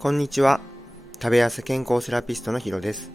こんにちは。食べやす健康セラピストのヒロです。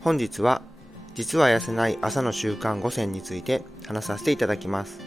本日は、実は痩せない朝の習慣5選について話させていただきます。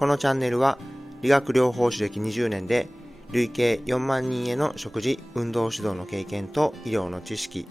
このチャンネルは、理学療法士歴20年で、累計4万人への食事、運動指導の経験と医療の知識、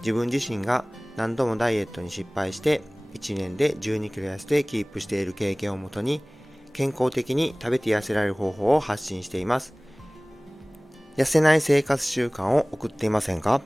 自分自身が何度もダイエットに失敗して1年で12キロ痩せてキープしている経験をもとに健康的に食べて痩せられる方法を発信しています。痩せない生活習慣を送っていませんか？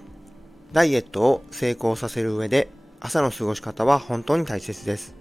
ダイエットを成功させる上で朝の過ごし方は本当に大切です。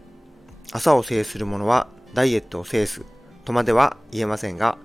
朝を制する者はダイエットを制すとまでは言えませんが、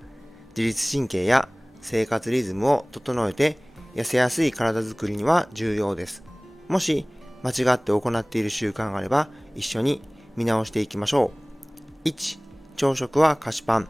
自律神経や生活リズムを整えて痩せやすい体づくりには重要です。もし間違って行っている習慣があれば一緒に見直していきましょう。1、朝食は菓子パン。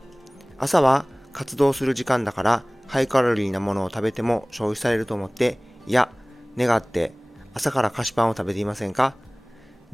朝は活動する時間だからハイカロリーなものを食べても消費されると思って、いや、願って朝から菓子パンを食べていませんか？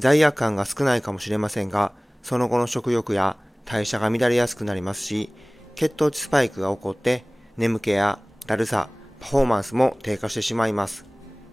罪悪感が少ないかもしれませんが、その後の食欲や代謝が乱れやすくなりますし、血糖値スパイクが起こって眠気やだるさ、パフォーマンスも低下してしまいます。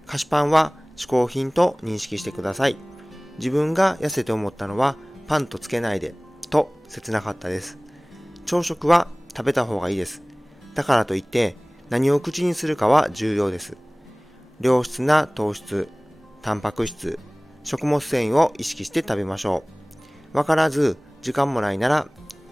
菓子パンは嗜好品と認識してください。自分が痩せて思ったのはパンとつけないでと切なかったです。朝食は食べた方がいいです。だからといって何を口にするかは重要です。良質な糖質、タンパク質、食物繊維を意識して食べましょう。わからず時間もないなら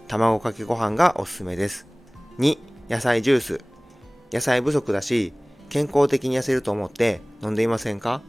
卵かけご飯がおすすめです。2、野菜ジュース。野菜不足だし健康的に痩せると思って飲んでいませんか？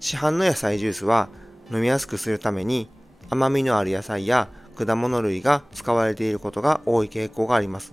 市販の野菜ジュースは飲みやすくするために甘みのある野菜や果物類が使われていることが多い傾向があります。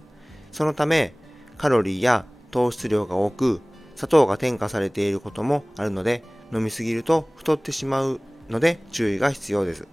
そのためカロリーや糖質量が多く、砂糖が添加されていることもあるので、飲みすぎると太ってしまうので注意が必要です。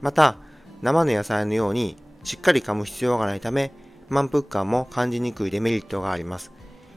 また、生の野菜のようにしっかり噛む必要がないため、満腹感も感じにくいデメリットがあります。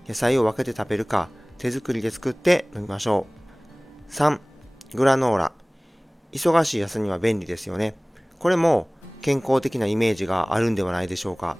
野菜を分けて食べるか、手作りで作って飲みましょう。3、グラノーラ。忙しい朝には便利ですよね。これも健康的なイメージがあるんではないでしょうか。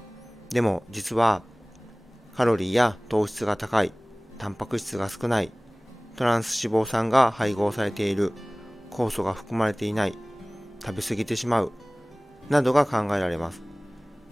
でも実はカロリーや糖質が高い、タンパク質が少ない、トランス脂肪酸が配合されている、酵素が含まれていない、食べ過ぎてしまう、などが考えられます。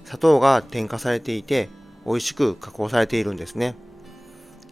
砂糖が添加されていて、美味しく加工されているんですね。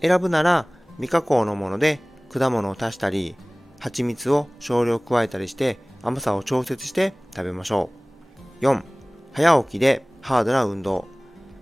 選ぶなら未加工のもので果物を足したり、蜂蜜を少量加えたりして甘さを調節して食べましょう。4. 早起きでハードな運動。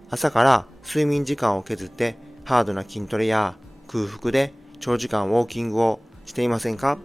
朝から睡眠時間を削ってハードな筋トレや空腹で長時間ウォーキングをしていませんか？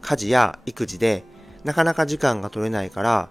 家事や育児でなかなか時間が取れないから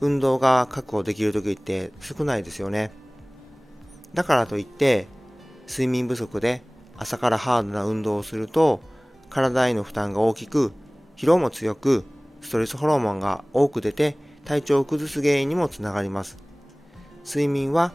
運動が確保できる時って少ないですよね。だからといって睡眠不足で朝からハードな運動をすると体への負担が大きく疲労も強くストレスホルモンが多く出て体調を崩す原因にもつながります。睡眠は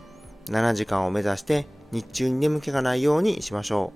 7時間を目指して日中に眠気がないようにしましょ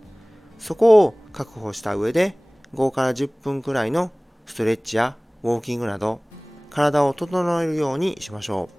う。そこを確保した上で5から10分くらいのストレッチやウォーキングなど体を整えるようにしましょ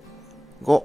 う。5、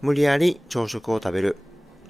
無理やり朝食を食べる。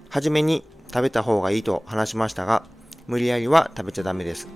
はじめに食べた方がいいと話しましたが、無理やりは食べちゃダメです。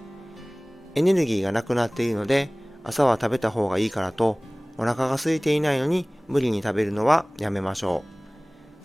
エネルギーがなくなっているので、朝は食べた方がいいからと、お腹が空いていないのに無理に食べるのはやめましょう。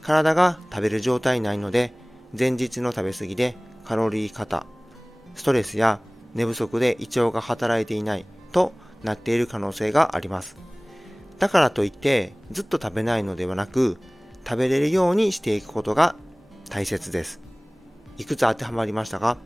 体が食べる状態ないので、前日の食べ過ぎでカロリー過多、ストレスや寝不足で胃腸が働いていないとなっている可能性があります。だからといってずっと食べないのではなく、食べれるようにしていくことが大切です。いくつ当てはまりましたか？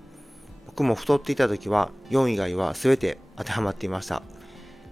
僕も太っていた時は4以外は全て当てはまっていました。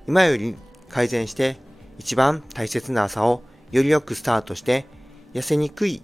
今より改善して一番大切な朝をよりよくスタートして痩せにくい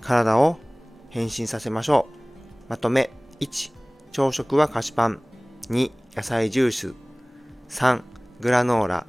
体を変身させましょう。まとめ。1、朝食は菓子パン。2、野菜ジュース。3、グラノーラ。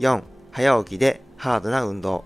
4、早起きでハードな運動。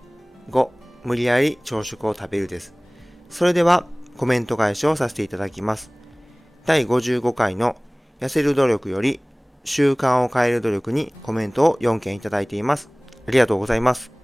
5、無理やり朝食を食べるです。それではコメント返しをさせていただきます。第55回の痩せる努力より習慣を変える努力にコメントを4件いただいています。ありがとうございます。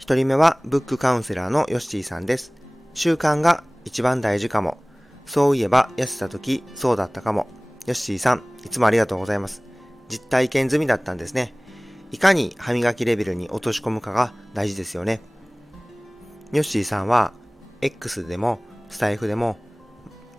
一人目はブックカウンセラーのヨッシーさんです。習慣が一番大事かも。そういえば、痩せた時、そうだったかも。ヨッシーさん、いつもありがとうございます。実体験済みだったんですね。いかに歯磨きレベルに落とし込むかが大事ですよね。ヨッシーさんは、X でも、スタイフでも、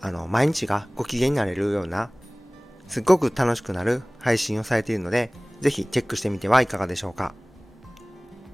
あの、毎日がご機嫌になれるような、すっごく楽しくなる配信をされているので、ぜひチェックしてみてはいかがでしょうか。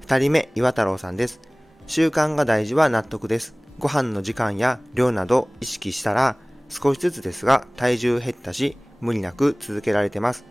二人目、岩太郎さんです。習慣が大事は納得です。ご飯の時間や量など意識したら、少しずつですが体重減ったし、無理なく続けられてます。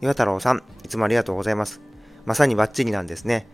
岩太郎さん、いつもありがとうございます。まさにバッチリなんですね。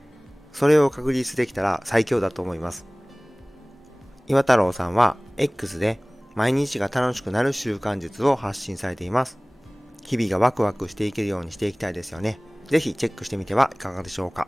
それを確立できたら最強だと思います。岩太郎さんは X で毎日が楽しくなる習慣術を発信されています。日々がワクワクしていけるようにしていきたいですよね。ぜひチェックしてみてはいかがでしょうか。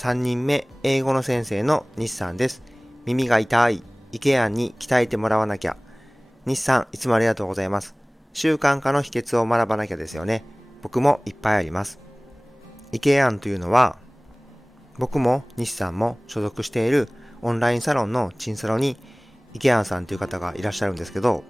3人目、英語の先生の西さんです。耳が痛い。イケアンに鍛えてもらわなきゃ。西さん、いつもありがとうございます。習慣化の秘訣を学ばなきゃですよね。僕もいっぱいあります。イケアンというのは、僕も西さんも所属しているオンラインサロンのチンサロに池谷さんという方がいらっしゃるんですけど、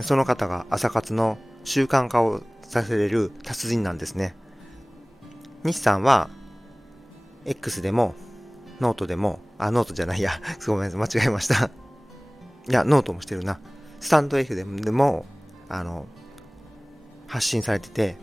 その方が朝活の習慣化をさせれる達人なんですね。西さんは、X でも、ノートでも、あ、ノートじゃないや、ごめんなさい、間違えました。いや、ノートもしてるな。スタンド F でも、あの、発信されてて、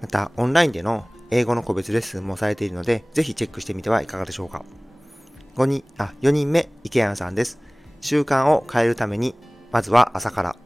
また、オンラインでの英語の個別レッスンもされているので、ぜひチェックしてみてはいかがでしょうか。5人、あ、4人目、池谷さんです。習慣を変えるために、まずは朝から。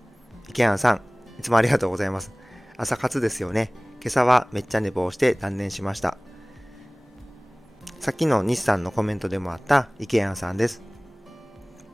池谷さん、いつもありがとうございます。朝活ですよね。今朝はめっちゃ寝坊して断念しました。さっきの西さんのコメントでもあった池谷さんです。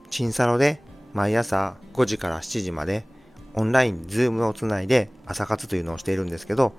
チンサロで毎朝5時から7時までオンライン、ズームをつないで朝活というのをしているんですけど、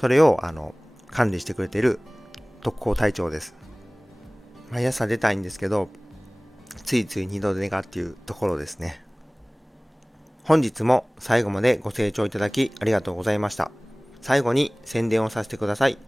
それをあの管理してくれている特攻隊長です。毎朝出たいんですけど、ついつい二度寝がっていうところですね。本日も最後までご清聴いただきありがとうございました。最後に宣伝をさせてください。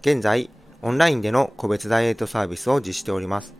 現在、オンラインでの個別ダイエットサービスを実施しております。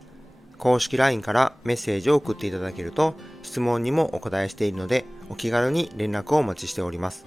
公式 LINE からメッセージを送っていただけると質問にもお答えしているのでお気軽に連絡をお待ちしております。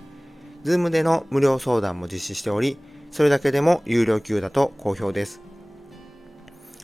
Zoom での無料相談も実施しており、それだけでも有料級だと好評です。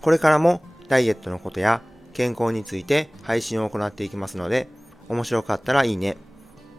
これからもダイエットのことや健康について配信を行っていきますので、面白かったらいいね。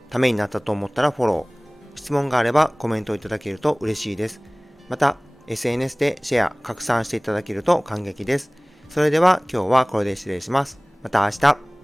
ためになったと思ったらフォロー。質問があればコメントいただけると嬉しいです。また、SNS でシェア、拡散していただけると感激です。それでは今日はこれで失礼します。また明日。